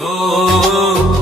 Oh.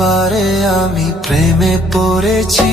প্রথমবারে আমি প্রেমে পড়েছি।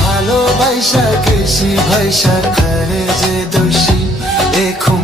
ভালোবাসা কেশি ভাইসা করে যে দোষী। এখন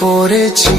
পড়েছি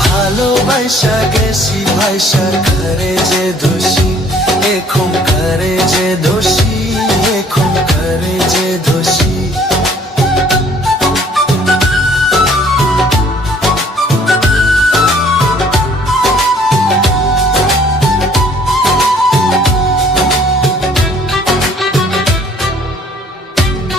ভালোবাসা গেছি ভাইসা ঘরে যে দু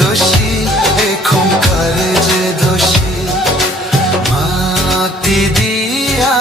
দোষী এখন রে যে দোষী। মাতি দিয়া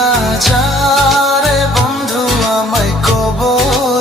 বন্ধু আমায় কবর